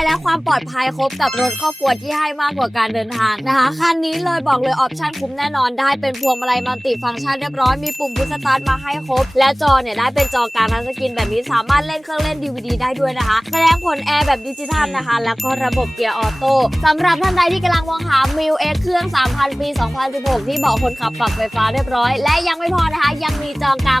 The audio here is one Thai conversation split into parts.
ายและความปลอดภัยครบกับรถครอบครัวที่ให้มากกว่าการเดินทางนะคะคันนี้เลยบอกเลยออปชั่นคุ้มแน่นอนได้เป็นพวงมาลัยมัลติฟังก์ชันเรียบร้อยมีปุ่มพุชสตาร์ทมาให้ครบ และจอเนี่ยได้เป็นจอกลารทัชสกรีนแบบนี้สามารถเล่นเครื่องเล่น DVD ได้ด้วยนะคะแสดงผลแอร์แบบดิจิทัลนะคะ แล้วก็ระบบเกียร์ออโต้สำหรับท่านใดที่กำลังมองหา m ิวเอ็กเครื่อง 3,000 ปี 2016 ที่เบอกคนขับปรับไฟฟ้าเรียบร้อย และยังไม่พอนะคะ ยังมีจอกลาง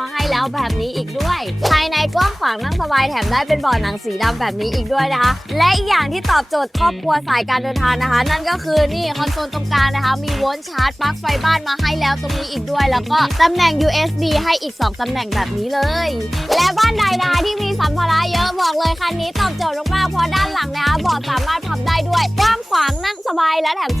มาให้แล้วแบบนี้อีกด้วย ภายในกว้างขวางนั่งสบายแถมได้เป็นเบาะหนังสีดำแบบนี้อีกด้วยนะคะ และอีกอย่างที่ตอบโจทย์ครอบครัวสายการเดินทางนะคะ นั่นก็คือนี่คอนโซลตรงกลางนะคะ มีโวลชาร์จปลั๊กไฟบ้านมาให้แล้วตรงนี้อีกด้วย แล้วก็ตำแหน่ง USB ให้อีก 2ตำแหน่งแบบนี้เลย และบ้านใดนะคะที่มีสัมภาระเยอะบอกเลยคันนี้ตอบโจทย์มากๆเพราะด้านหลังนะคะเบาะสามารถพับได้ด้วยกว้างขวางนั่งสบายและแถมใ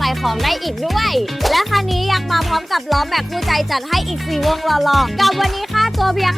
ส่ของได้อีกด้วย และคันนี้ยังมาพร้อมกับล้อแม็กคู่ใจจัดให้อีก4วงหล่อๆกับวันนี้ค่า ตัวเพียง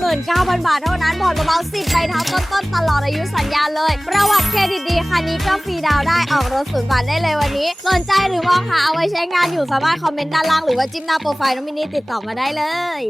579,000 บาทเท่านั้นผ่อนเบาๆ10ใบเท้าต้นๆตลอดอายุสัญญาเลย ประวัติเครดิตดีคันนี้ก็ฟรีดาวได้ออกรถศูนย์บาทได้เลยวันนี้ สนใจหรือมองหาเอาไว้ใช้งานอยู่สามารถคอมเมนต์ด้านล่างหรือว่าจิ้มหน้าโปรไฟล์น้องมินนี่ติดต่อมาได้เลย